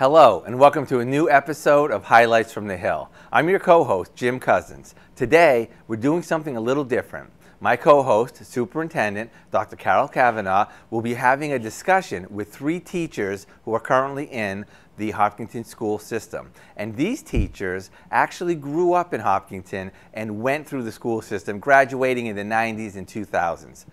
Hello, and welcome to a new episode of Highlights from the Hill. I'm your co host, Jim Cousins. Today, we're doing something a little different. My co host, Superintendent Dr. Carol Cavanaugh, will be having a discussion with three teachers who are currently in the Hopkinton school system. And these teachers actually grew up in Hopkinton and went through the school system, graduating in the 90s and 2000s.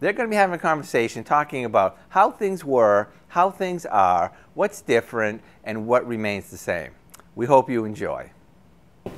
They're going to be having a conversation talking about how things were, how things are, what's different, and what remains the same. We hope you enjoy.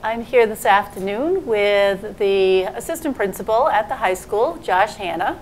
I'm here this afternoon with the assistant principal at the high school, Josh Hanna,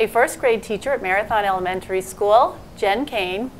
a first grade teacher at Marathon Elementary School, Jen Kane,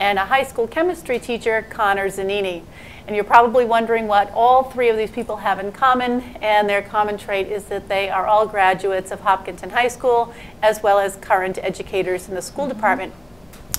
and a high school chemistry teacher, Connor Zanini. And you're probably wondering what all three of these people have in common, and their common trait is that they are all graduates of Hopkinton High School, as well as current educators in the school mm-hmm. department.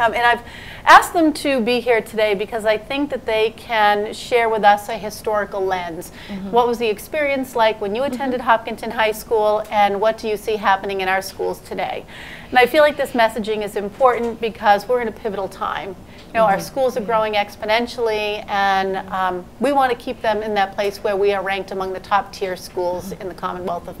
Um, and I've asked them to be here today because I think that they can share with us a historical lens. Mm-hmm. What was the experience like when you attended mm-hmm. Hopkinton High School, and what do you see happening in our schools today? And I feel like this messaging is important because we're in a pivotal time. You know, mm-hmm. our schools are growing exponentially, and um, we want to keep them in that place where we are ranked among the top tier schools in the Commonwealth of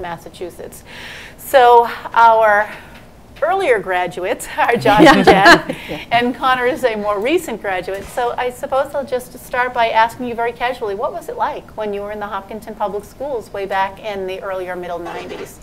Massachusetts. So our earlier graduates are Josh and Jen, and Connor is a more recent graduate. So I suppose I'll just start by asking you very casually, what was it like when you were in the Hopkinton Public Schools way back in the earlier middle 90s?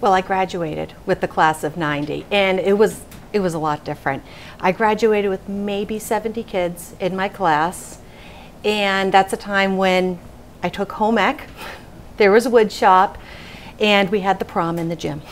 Well, I graduated with the class of 90, and it was it was a lot different. I graduated with maybe 70 kids in my class, and that's a time when I took home ec. There was a wood shop, and we had the prom in the gym.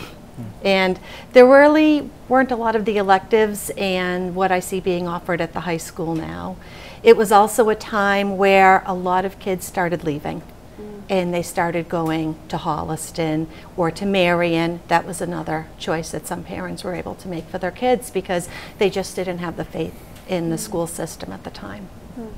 And there really weren't a lot of the electives and what I see being offered at the high school now. It was also a time where a lot of kids started leaving mm. and they started going to Holliston or to Marian. That was another choice that some parents were able to make for their kids because they just didn't have the faith in the mm. school system at the time. Mm.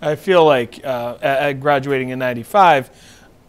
I feel like uh, at graduating in 95,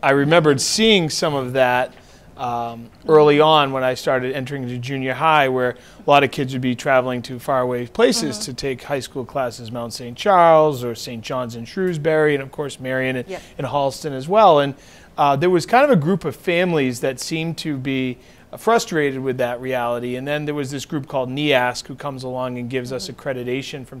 I remembered seeing some of that um, early on when I started entering into junior high, where a lot of kids would be traveling to faraway places mm-hmm. to take high school classes, Mount St. Charles or St. John's in Shrewsbury, and of course Marian and, yep. and Holliston as well. And uh, there was kind of a group of families that seemed to be frustrated with that reality. And then there was this group called NEASC who comes along and gives us accreditation from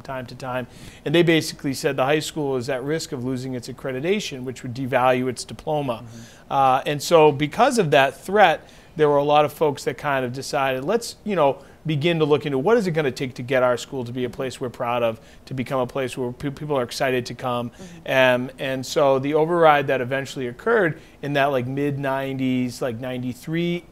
time to time. And they basically said the high school is at risk of losing its accreditation, which would devalue its diploma. Mm-hmm. Uh, and so, because of that threat, there were a lot of folks that kind of decided, let's, you know, begin to look into what is it going to take to get our school to be a place we're proud of, to become a place where pe- people are excited to come. Mm-hmm. Um, and so the override that eventually occurred in that like mid 90s, like 93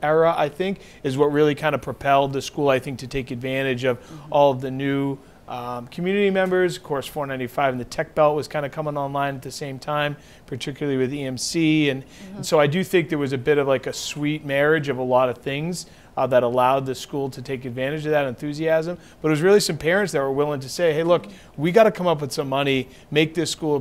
era, I think, is what really kind of propelled the school, I think, to take advantage of mm-hmm. all of the new. Um, community members, of course, 495 and the Tech Belt was kind of coming online at the same time, particularly with EMC. And, mm-hmm. and so I do think there was a bit of like a sweet marriage of a lot of things uh, that allowed the school to take advantage of that enthusiasm. But it was really some parents that were willing to say, hey, look, we got to come up with some money, make this school a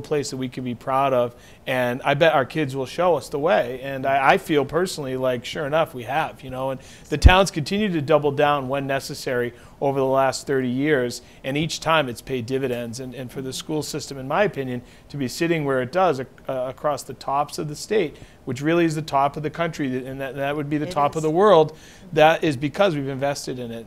place that we can be proud of. And I bet our kids will show us the way. And I, I feel personally like, sure enough, we have, you know. And the towns continue to double down when necessary over the last 30 years, and each time it's paid dividends. And, and for the school system, in my opinion, to be sitting where it does uh, across the tops of the state, which really is the top of the country, and that, that would be the it top is. of the world, that is because we've invested in it.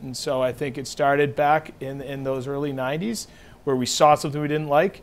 And so I think it started back in, in those early 90s where we saw something we didn't like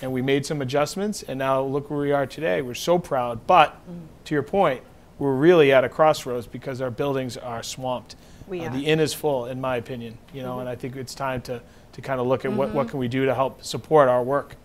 and we made some adjustments, and now look where we are today. We're so proud. But mm. to your point, we're really at a crossroads because our buildings are swamped. We uh, The inn is full, in my opinion, you know, mm-hmm. and I think it's time to, to kind of look at mm-hmm. what, what can we do to help support our work.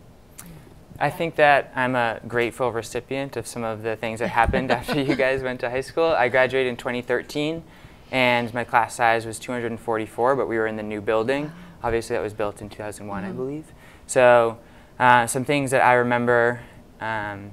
I think that I'm a grateful recipient of some of the things that happened after you guys went to high school. I graduated in 2013, and my class size was 244, but we were in the new building. Obviously, that was built in 2001, mm-hmm. I believe. So, uh, some things that I remember um,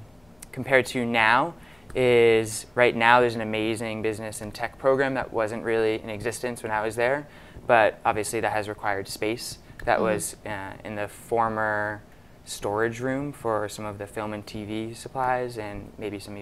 compared to now is right now there's an amazing business and tech program that wasn't really in existence when I was there, but obviously that has required space. That mm-hmm. was uh, in the former storage room for some of the film and TV supplies and maybe some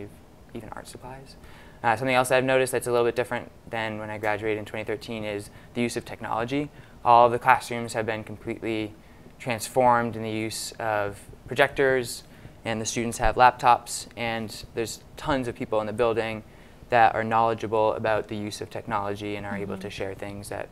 even art supplies. Uh, something else that I've noticed that's a little bit different than when I graduated in 2013 is the use of technology. All of the classrooms have been completely transformed in the use of projectors, and the students have laptops, and there's tons of people in the building that are knowledgeable about the use of technology and are able to share things that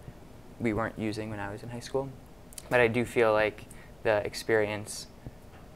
we weren't using when I was in high school. But I do feel like the experience,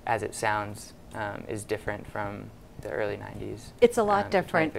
as it sounds, um, is different from the early 90s. It's a lot um, different.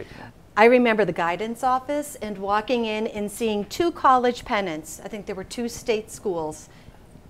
I remember the guidance office and walking in and seeing two college pennants. I think there were two state schools.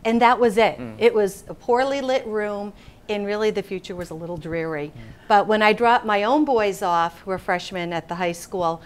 And that was it. It was a poorly lit room, and really the future was a little dreary. But when I dropped my own boys off, who were freshmen at the high school,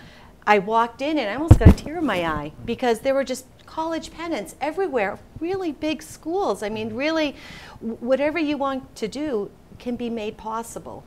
I walked in and I almost got a tear in my eye because there were just college pennants everywhere, really big schools. I mean, really, whatever you want to do can be made possible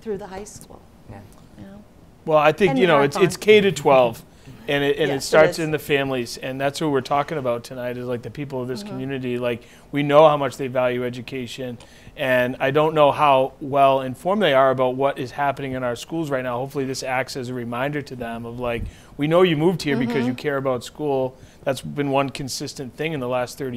through the high school. Yeah. You know? Well, I think And you know it's it's K to 12, and it and Yes, it it starts is. in the families, and that's what we're talking about tonight. Is like the people of Mm-hmm. this community. Like we know how much they value education, and I don't know how well informed they are about what is happening in our schools right now. Hopefully, this acts as a reminder to them of like we know you moved here because Mm-hmm. you care about school. That's been one consistent thing in the last 30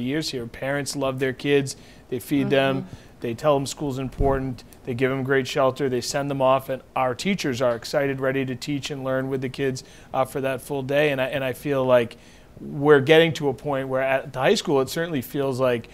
years here. Parents love their kids. They feed them. Mm-hmm. They tell them school's important. They give them great shelter. They send them off, and our teachers are excited, ready to teach and learn with the kids uh, for that full day. And I, and I feel like we're getting to a point where at the high school, it certainly feels like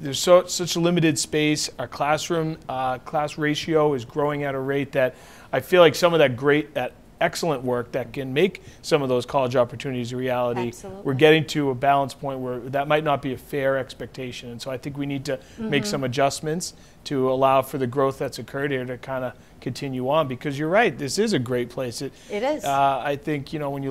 there's so such a limited space. Our classroom uh, class ratio is growing at a rate that I feel like some of that great that excellent work that can make some of those college opportunities a reality. Absolutely. We're getting to a balance point where that might not be a fair expectation, and so I think we need to make some adjustments to allow for the growth that's occurred here to kind of continue on. Because you're right, this is a great place. It, It is. uh, I think you know when you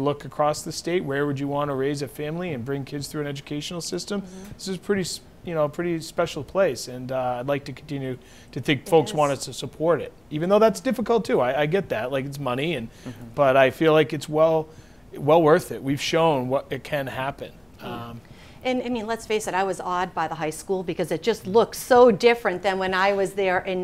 look across the state, where would you want to raise a family and bring kids through an educational system? Mm-hmm. This is pretty, you know, a pretty special place, and uh, I'd like to continue to think folks is. want us to support it, even though that's difficult too. I, I get that, like it's money, and Mm-hmm. but I feel like it's well, well worth it. We've shown what it can happen. Um, And I mean, let's face it, I was awed by the high school because it just looked so different than when I was there in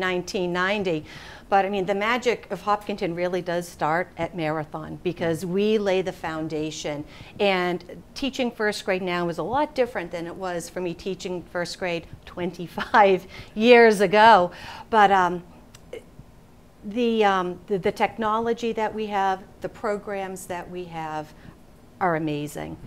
1990. But I mean, the magic of Hopkinton really does start at Marathon because we lay the foundation. And teaching first grade now is a lot different than it was for me teaching first grade 25 years ago. But um, the, um, the, the technology that we have, the programs that we have are amazing.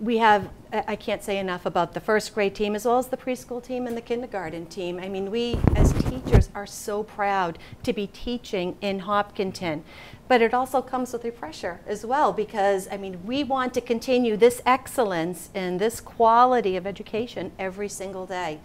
We have, I can't say enough about the first grade team as well as the preschool team and the kindergarten team. I mean, we as teachers are so proud to be teaching in Hopkinton. But it also comes with a pressure as well because, I mean, we want to continue this excellence and this quality of education every single day.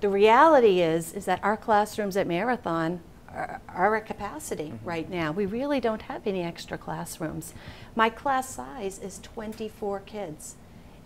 The reality is, is that our classrooms at Marathon are, are at capacity mm-hmm. right now. We really don't have any extra classrooms. My class size is 24 kids.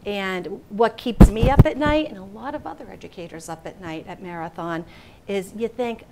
And what keeps me up at night, and a lot of other educators up at night at Marathon, is you think,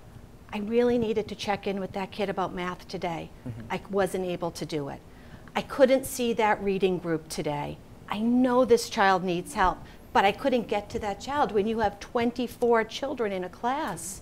I really needed to check in with that kid about math today. Mm-hmm. I wasn't able to do it. I couldn't see that reading group today. I know this child needs help, but I couldn't get to that child when you have 24 children in a class.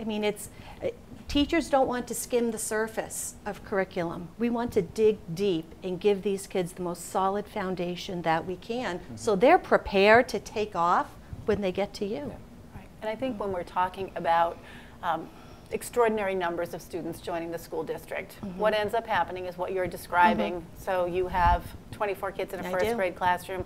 I mean, it's uh, teachers don't want to skim the surface of curriculum. We want to dig deep and give these kids the most solid foundation that we can so they're prepared to take off when they get to you. Right. And I think when we're talking about um, extraordinary numbers of students joining the school district, Mm-hmm. what ends up happening is what you're describing. So you have 24 kids in a I first do. grade classroom,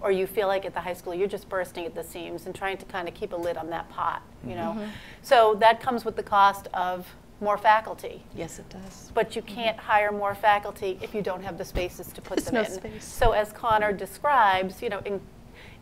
or you feel like at the high school you're just bursting at the seams and trying to kind of keep a lid on that pot, you know? Mm-hmm. So that comes with the cost of more faculty. Yes, it does. But you can't hire more faculty if you don't have the spaces to put There's them no in. space. So as Connor describes, you know, in,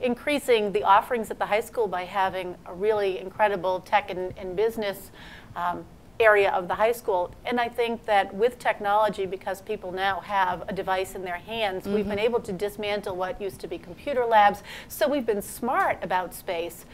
increasing the offerings at the high school by having a really incredible tech and, and business um, area of the high school. And I think that with technology, because people now have a device in their hands, we've mm-hmm. been able to dismantle what used to be computer labs. So we've been smart about space.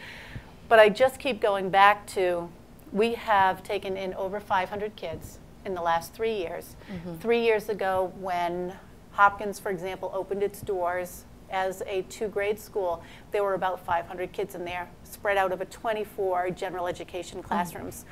But I just keep going back to we have taken in over 500 kids in the last three years. Mm-hmm. Three years ago, when Hopkins, for example, opened its doors as a two grade school, there were about 500 kids in there, spread out over 24 general education mm. classrooms.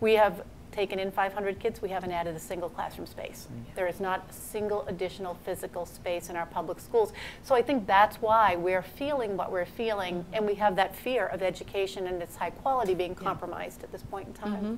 We have taken in 500 kids, we haven't added a single classroom space. Mm. There is not a single additional physical space in our public schools. So I think that's why we're feeling what we're feeling, mm-hmm. and we have that fear of education and its high quality being compromised at this point in time. Mm-hmm.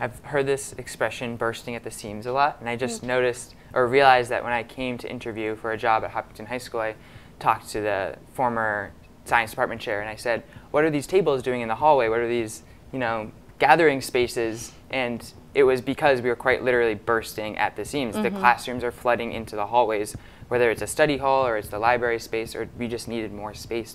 I've heard this expression bursting at the seams a lot, and I just mm. noticed or realized that when I came to interview for a job at Hopkinton High School, I talked to the former science department chair and I said, "What are these tables doing in the hallway? What are these, you know, gathering spaces?" And it was because we were quite literally bursting at the seams. The classrooms are flooding into the hallways, whether it's a study hall or it's the library space, or we just needed more space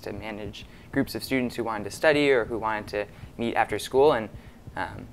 to manage groups of students who wanted to study or who wanted to meet after school. And um,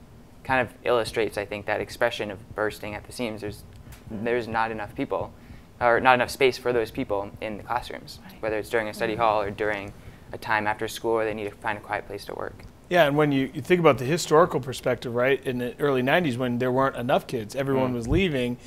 kind of illustrates, I think, that expression of bursting at the seams. There's, there's not enough people, or not enough space for those people in the classrooms, whether it's during a study hall or during a time after school where they need to find a quiet place to work. Yeah, and when you, you think about the historical perspective, right, in the early 90s when there weren't enough kids, everyone was leaving.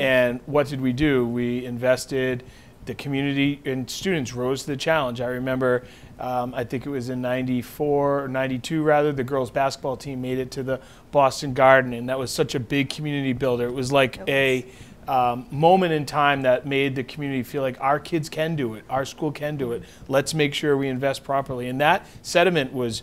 And what did we do? We invested, the community and students rose to the challenge. I remember, um, I think it was in 94 or 92 rather, the girls basketball team made it to the Boston Garden, and that was such a big community builder. It was like a um, moment in time that made the community feel like our kids can do it, our school can do it. Let's make sure we invest properly. And that sentiment was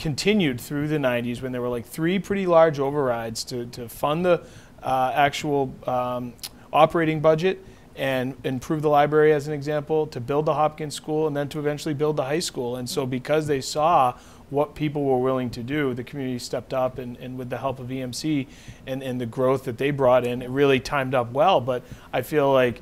continued through the 90s when there were like three pretty large overrides to, to fund the uh, actual um, operating budget and improve the library as an example, to build the Hopkins School, and then to eventually build the high school. And so, because they saw what people were willing to do, the community stepped up, and, and with the help of EMC and, and the growth that they brought in, it really timed up well. But I feel like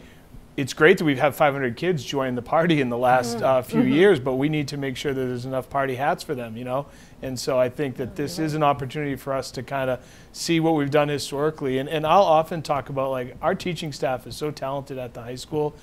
it's great that we've had 500 kids join the party in the last uh, few years, but we need to make sure that there's enough party hats for them, you know? And so I think that this is an opportunity for us to kind of see what we've done historically. And, and I'll often talk about like our teaching staff is so talented at the high school.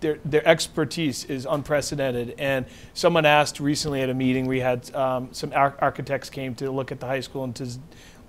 Their, their expertise is unprecedented. And someone asked recently at a meeting, we had um, some ar- architects came to look at the high school and to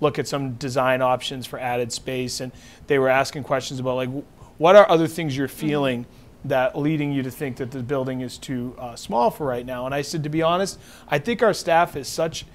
look at some design options for added space. And they were asking questions about like, what are other things you're feeling that leading you to think that the building is too uh, small for right now? And I said, to be honest, I think our staff is such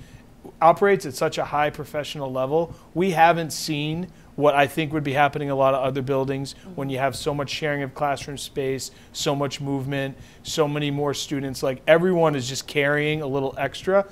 operates at such a high professional level. We haven't seen what I think would be happening in a lot of other buildings when you have so much sharing of classroom space, so much movement, so many more students. Like everyone is just carrying a little extra.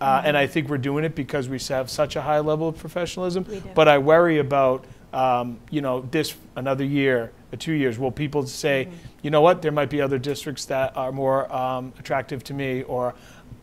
Uh, And I think we're doing it because we have such a high level of professionalism. But I worry about, um, you know, this another year, two years. Will people say, you know what, there might be other districts that are more um, attractive to me, or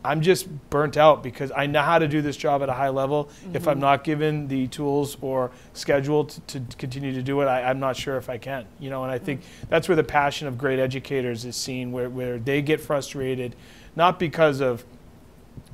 I'm just burnt out because I know how to do this job at a high level. If I'm not given the tools or schedule to, to continue to do it, I, I'm not sure if I can. You know, and I think that's where the passion of great educators is seen, where, where they get frustrated, not because of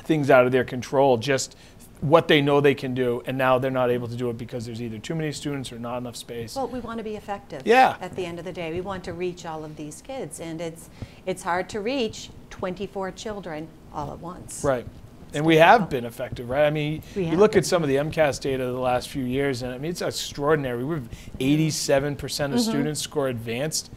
things out of their control, just what they know they can do, and now they're not able to do it because there's either too many students or not enough space. Well, we want to be effective. Yeah. At the end of the day, we want to reach all of these kids, and it's it's hard to reach 24 children all at once. Right. And we have been effective, right? I mean, We you look been. at some of the MCAS data the last few years, and I mean, it's extraordinary. We've 87% Mm-hmm. of students score advanced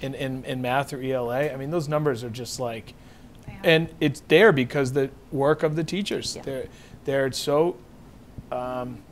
in, in, in math or ELA. I mean, those numbers are just like, and it's there because the work of the teachers. Yeah. They're, they're so um,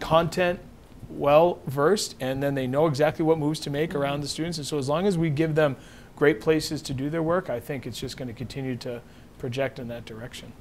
content well versed, and then they know exactly what moves to make around the students. And so, as long as we give them great places to do their work, I think it's just going to continue to project in that direction.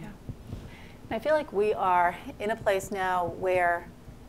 Yeah. I feel like we are in a place now where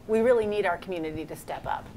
we really need our community to step up.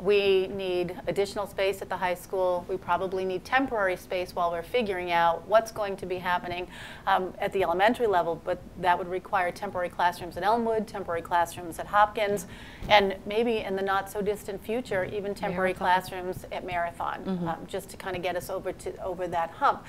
We need additional space at the high school. We probably need temporary space while we're figuring out what's going to be happening um, at the elementary level, but that would require temporary classrooms at Elmwood, temporary classrooms at Hopkins, and maybe in the not so distant future, even temporary Marathon. classrooms at Marathon, um, just to kind of get us over to over that hump.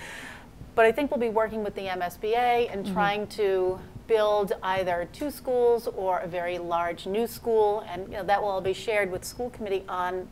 But I think we'll be working with the MSBA and trying to build either two schools or a very large new school, and you know, that will all be shared with school committee on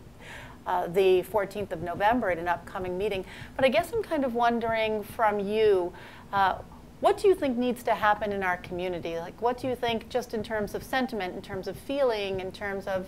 uh, the 14th of November at an upcoming meeting. But I guess I'm kind of wondering from you, uh, what do you think needs to happen in our community? Like, what do you think, just in terms of sentiment, in terms of feeling, in terms of,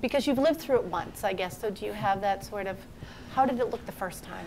because you've lived through it once, I guess. So do you have that sort of? How did it look the first time?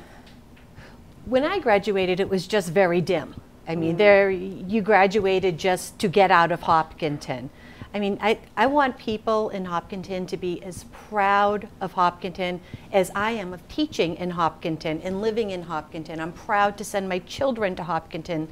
When I graduated, it was just very dim. I mean, mm. there you graduated just to get out of Hopkinton. I mean, I, I want people in Hopkinton to be as proud of Hopkinton as I am of teaching in Hopkinton and living in Hopkinton. I'm proud to send my children to Hopkinton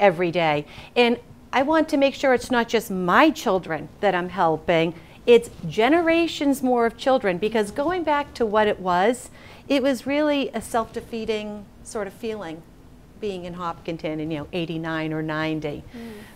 every day. And I want to make sure it's not just my children that I'm helping, it's generations more of children because going back to what it was, it was really a self defeating sort of feeling being in Hopkinton in you know 89 or 90. Mm.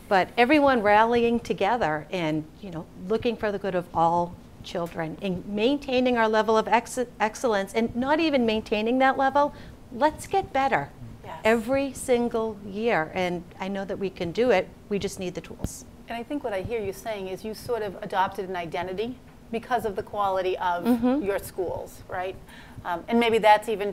But everyone rallying together and you know looking for the good of all children and maintaining our level of ex excellence and not even maintaining that level, let's get better yes. every single year. And I know that we can do it. We just need the tools. And I think what I hear you saying is you sort of adopted an identity because of the quality of mm-hmm. your schools, right? Um, and maybe that's even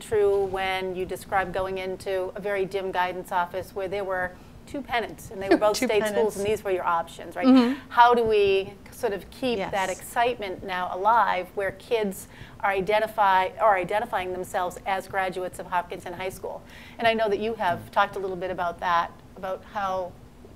true when you describe going into a very dim guidance office where there were two pennants and they were both state pennants. schools and these were your options, right? Mm-hmm. How do we sort of keep yes. that excitement now alive where kids are identify are identifying themselves as graduates of Hopkinton High School? And I know that you have talked a little bit about that, about how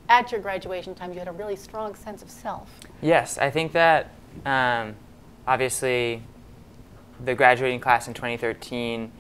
at your graduation time you had a really strong sense of self. Yes, I think that um, obviously the graduating class in 2013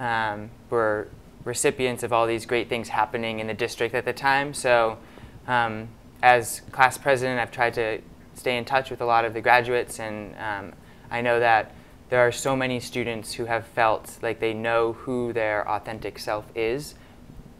um, were recipients of all these great things happening in the district at the time. So um, as class president, I've tried to stay in touch with a lot of the graduates, and um, I know that there are so many students who have felt like they know who their authentic self is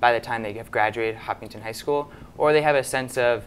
by the time they have graduated Hopkinton High School, or they have a sense of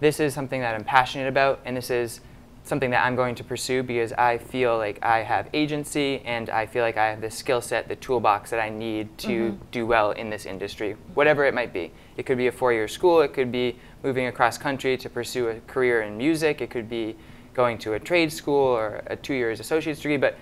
this is something that I'm passionate about, and this is something that I'm going to pursue because I feel like I have agency and I feel like I have the skill set, the toolbox that I need to mm-hmm. do well in this industry, whatever it might be. It could be a four year school, it could be moving across country to pursue a career in music, it could be going to a trade school or a two years associate's degree. But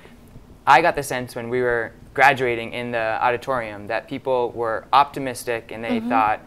I got the sense when we were graduating in the auditorium that people were optimistic and they mm-hmm. thought,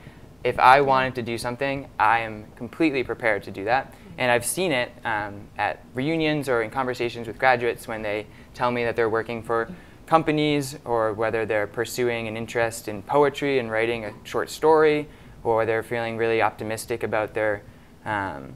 if I wanted to do something, I am completely prepared to do that. And I've seen it um, at reunions or in conversations with graduates when they tell me that they're working for companies or whether they're pursuing an interest in poetry and writing a short story or they're feeling really optimistic about their, um,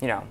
you know,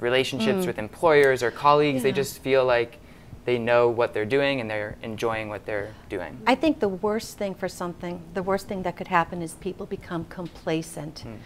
relationships mm. with employers or colleagues. Yeah. They just feel like they know what they're doing and they're enjoying what they're doing. I think the worst thing for something, the worst thing that could happen is people become complacent. Mm.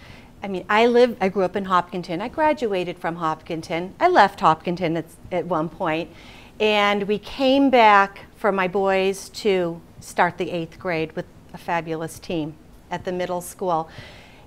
I mean, I live, I grew up in Hopkinton. I graduated from Hopkinton. I left Hopkinton at, at one point, and we came back for my boys to start the eighth grade with a fabulous team at the middle school.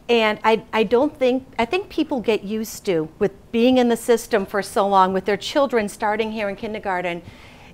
And I, I don't think, I think people get used to, with being in the system for so long, with their children starting here in kindergarten,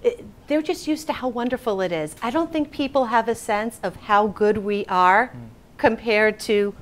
it, they're just used to how wonderful it is. I don't think people have a sense of how good we are mm. compared to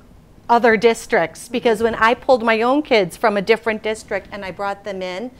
other districts because when I pulled my own kids from a different district and I brought them in,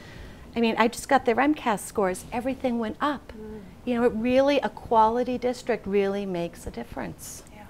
I mean, I just got their MCAS scores. Everything went up. Mm. You know, it really, a quality district really makes a difference. Yeah.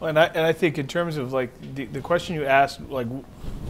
Well, and I, and I think in terms of like the, the question you asked, like,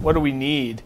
what do we need?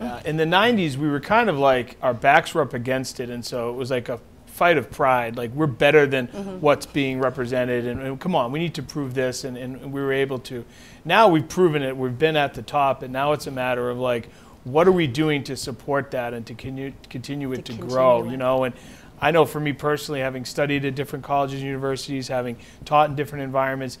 Uh, in the 90s, we were kind of like, our backs were up against it. And so it was like a fight of pride. Like we're better than mm-hmm. what's being represented, and, and, come on, we need to prove this, and, and we were able to. Now we've proven it. We've been at the top, and now it's a matter of like, what are we doing to support that and to continue continue it to, to grow? It. You know, and I know for me personally, having studied at different colleges and universities, having taught in different environments,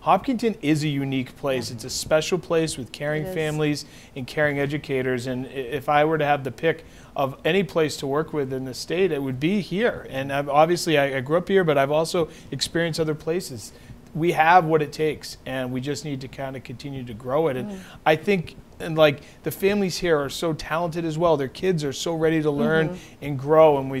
Hopkinton is a unique place. It's a special place with caring families and caring educators. And if I were to have the pick of any place to work with in the state, it would be here. And I've, obviously, I, I grew up here, but I've also experienced other places. We have what it takes, and we just need to kind of continue to grow it. And mm. I think and like the families here are so talented as well. Their kids are so ready to learn mm-hmm. and grow. And we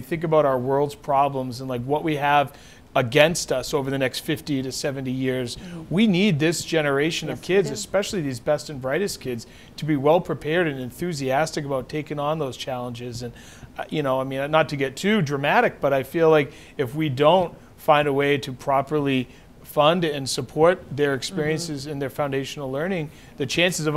think about our world's problems and like what we have against us over the next 50 to 70 years. Mm-hmm. We need this generation yes, of kids, especially these best and brightest kids, to be well prepared and enthusiastic about taking on those challenges. And, uh, you know, I mean, not to get too dramatic, but I feel like if we don't find a way to properly fund and support their experiences mm-hmm. in their foundational learning, the chances of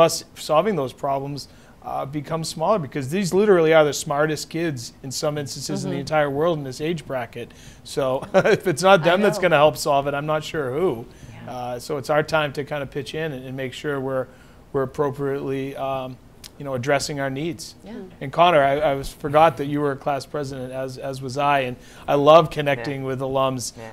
us solving those problems uh, become smaller because these literally are the smartest kids in some instances mm-hmm. in the mm-hmm. entire world in this age bracket. So if it's not them that's going to help solve it, I'm not sure who. Yeah. Uh, so it's our time to kind of pitch in and, and, make sure we're we're appropriately um, you know, addressing our needs. Yeah. And Connor, I, I was forgot that you were a class president, as as was I, and I love connecting Yeah. with alums Yeah.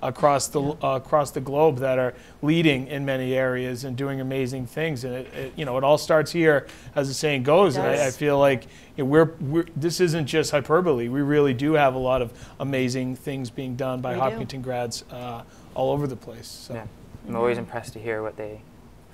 across the uh, across the globe that are leading in many areas and doing amazing things. And it, it you know, it all starts here, as the saying goes. And I, I feel like you know, we're, we're this isn't just hyperbole. We really do have a lot of amazing things being done by We do. Hopkinton grads uh, all over the place. So. Yeah. I'm always impressed to hear what they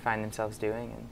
find themselves doing and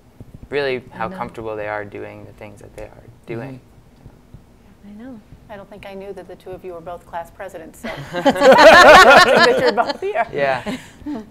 really how comfortable they are doing the things that they are doing. I know. I don't think I knew that the two of you were both class presidents, so that you're both here. Yeah. Feel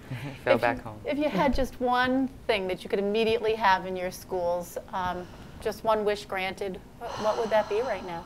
If back you- home. If you had just one thing that you could immediately have in your schools, um, just one wish granted, what, what would that be right now?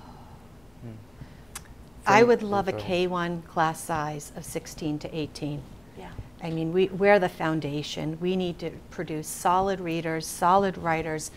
I would love a from- K-1 class size of 16 to 18. Yeah. I mean, we, we're the foundation. We need to produce solid readers, solid writers,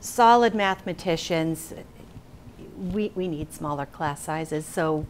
solid mathematicians. We, we need smaller class sizes, so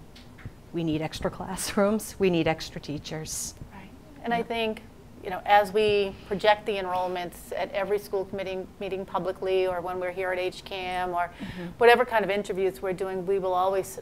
we need extra classrooms, we need extra teachers. Right. And I think, you know, as we project the enrollments at every school committee meeting publicly, or when we're here at HCAM, or mm-hmm. whatever kind of interviews we're doing, we will always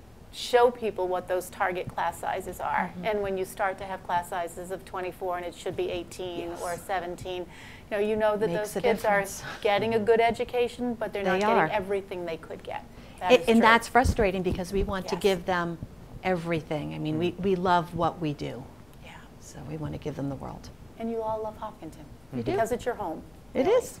show people what those target class sizes are. And when you start to have class sizes of 24 and it should be 18 or 17, you know, you know that Makes those a kids are getting a good education, but they're not They getting are. everything they could get. That A- is And true. that's frustrating because we want to give them everything. I mean, we, we love what we do, Yeah. so we want to give them the world. And you all love Hopkinton. We do. Because it's your home. It really. is.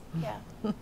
Yeah.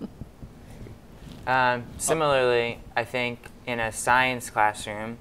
Um, similarly, I think in a science classroom,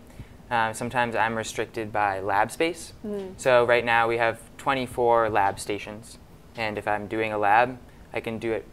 um, sometimes I'm restricted by lab space. So right now we have 24 lab stations, and if I'm doing a lab, I can do it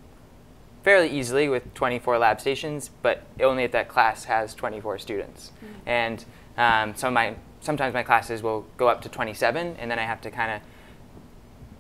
fairly easily with 24 lab stations, but only if that class has 24 students. And um, some my sometimes my classes will go up to 27, and then I have to kind of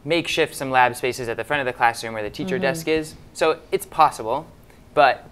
makeshift some lab spaces at the front of the classroom where the teacher desk is. So it's possible, but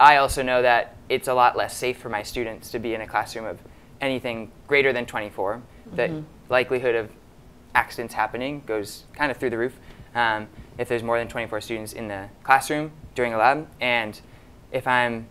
I also know that it's a lot less safe for my students to be in a classroom of anything greater than 24. The likelihood of accidents happening goes kind of through the roof um, if there's more than 24 students in the classroom during a lab. And if I'm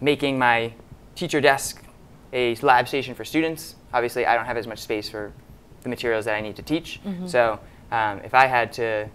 making my teacher desk a lab station for students, obviously I don't have as much space for the materials that I need to teach. So um, if I had to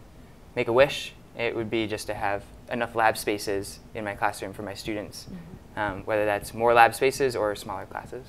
make a wish, it would be just to have enough lab spaces in my classroom for my students, um, whether that's more lab spaces or smaller classes.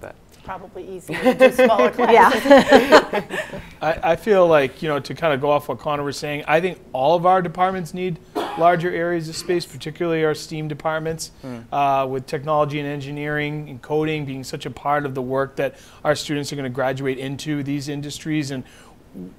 But It's probably easier to do smaller classes. Yeah. I, I feel like, you know, to kind of go off what Connor was saying, I think all of our departments need larger areas of space, particularly our STEAM departments, uh, with technology and engineering and coding being such a part of the work that our students are going to graduate into these industries. And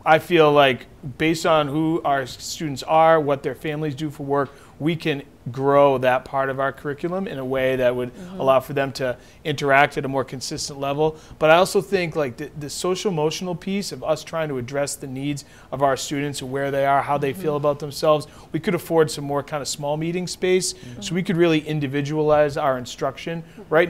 I feel like based on who our students are, what their families do for work, we can grow that part of our curriculum in a way that would mm-hmm. allow for them to interact at a more consistent level. But I also think like the, the social emotional piece of us trying to address the needs of our students and where they are, how they mm-hmm. feel about themselves, we could afford some more kind of small meeting space. Mm-hmm. So we could really individualize our instruction. Right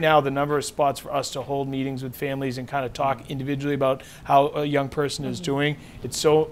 now, the number of spots for us to hold meetings with families and kind of talk individually about how a young person is doing, it's so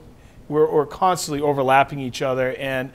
we're, we're constantly overlapping each other. And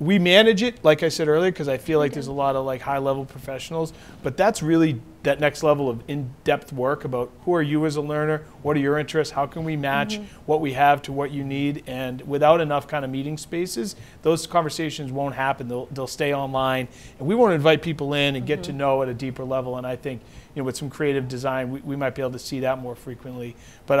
we manage it like i said earlier because i feel like there's a lot of like high level professionals but that's really that next level of in-depth work about who are you as a learner what are your interests how can we match mm-hmm. what we have to what you need and without enough kind of meeting spaces those conversations won't happen. They'll, they'll stay online and we want to invite people in and get to mm-hmm. know at a deeper level and i think you know with some creative design we, we might be able to see that more frequently. But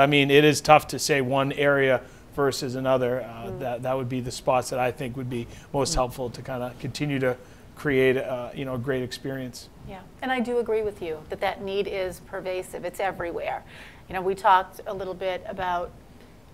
i mean it is tough to say one area versus another, uh, that, that would be the spots that I think would be most helpful to kind of continue to create, uh, you know, a great experience. Yeah, and I do agree with you that that need is pervasive. It's everywhere. You know, we talked a little bit about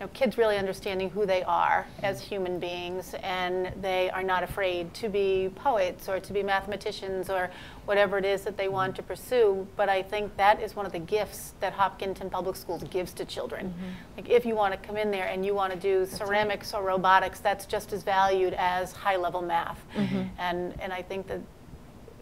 you know, kids really understanding who they are as human beings, and they are not afraid to be poets or to be mathematicians or whatever it is that they want to pursue. But I think that is one of the gifts that Hopkinton Public Schools gives to children. Mm-hmm. Like, if you want to come in there and you want to do ceramics or robotics, that's just as valued as high-level math. Mm-hmm. And and I think that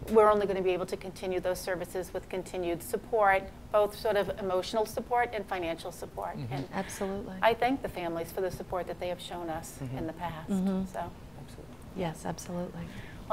we're only going to be able to continue those services with continued support, both sort of emotional support and financial support. Mm-hmm. And Absolutely. I thank the families for the support that they have shown us mm-hmm. in the past. Mm-hmm. So, absolutely. Yes, absolutely.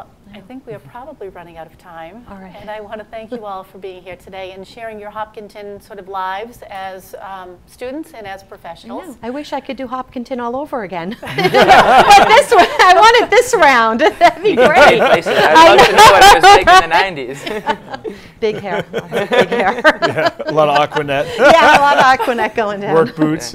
Well, Well, I think we are probably running out of time. All right. And I want to thank you all for being here today and sharing your Hopkinton sort of lives as um, students and as professionals. know. I wish I could do Hopkinton all over again. but this one, I wanted this round. That'd be great. I'd love to know what it was like in the 90s. Big hair, big hair. Yeah, a lot of Aquanet. yeah, a lot of Aquanet going down. Work boots.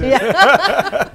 Uh,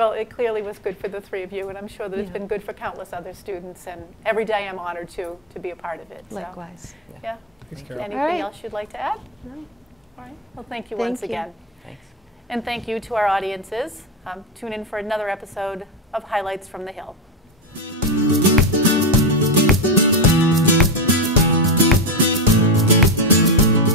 Well, it clearly was good for the three of you, and I'm sure that it's been good for countless other students, and every day I'm honored to, to be a part of it. so, Likewise. Yeah. Thanks, Carol. Anything All right. else you'd like to add? No. All right. Well, thank you Thank once you. again. Thanks. And thank you to our audiences. Um, Tune in for another episode of Highlights from the Hill.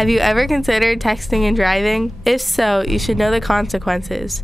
Have you ever considered texting and driving? If so, you should know the consequences.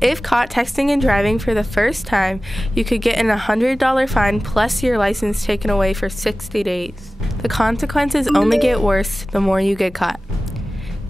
If caught texting and driving for the first time, you could get an $100 fine plus your license taken away for 60 days. The consequences only get worse the more you get caught.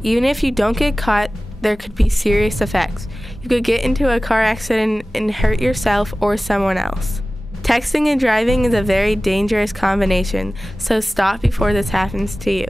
Even if you don't get caught, there could be serious effects. You could get into a car accident and hurt yourself or someone else. Texting and driving is a very dangerous combination, so stop before this happens to you.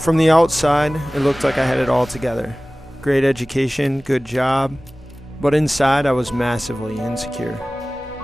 From the outside, it looked like I had it all together great education, good job. But inside, I was massively insecure.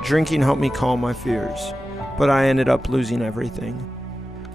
Drinking helped me calm my fears, but I ended up losing everything.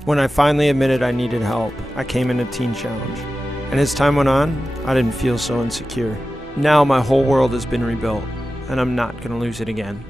When I finally admitted I needed help, I came into Teen Challenge. And as time went on, I didn't feel so insecure. Now my whole world has been rebuilt, and I'm not going to lose it again.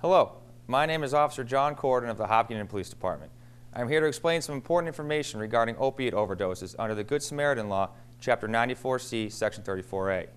Hello, my name is Officer John Corden of the Hopkinton Police Department. I'm here to explain some important information regarding opiate overdoses under the Good Samaritan Law, Chapter 94C, Section 34A.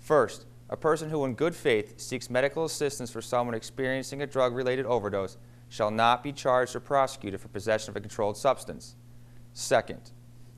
First, a person who in good faith seeks medical assistance for someone experiencing a drug-related overdose shall not be charged or prosecuted for possession of a controlled substance. Second,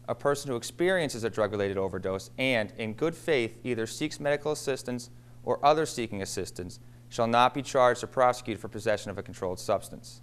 a person who experiences a drug-related overdose and, in good faith, either seeks medical assistance or others seeking assistance shall not be charged or prosecuted for possession of a controlled substance.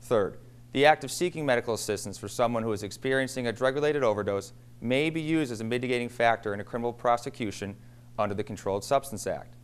Third, the act of seeking medical assistance for someone who is experiencing a drug-related overdose may be used as a mitigating factor in a criminal prosecution under the Controlled Substance Act.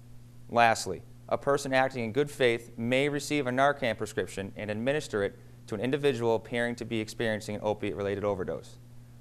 Lastly, a person acting in good faith may receive a Narcan prescription and administer it to an individual appearing to be experiencing an opiate-related overdose.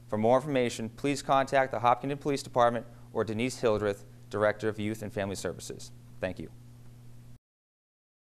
For more information, please contact the Hopkinton Police Department or Denise Hildreth, Director of Youth and Family Services. Thank you.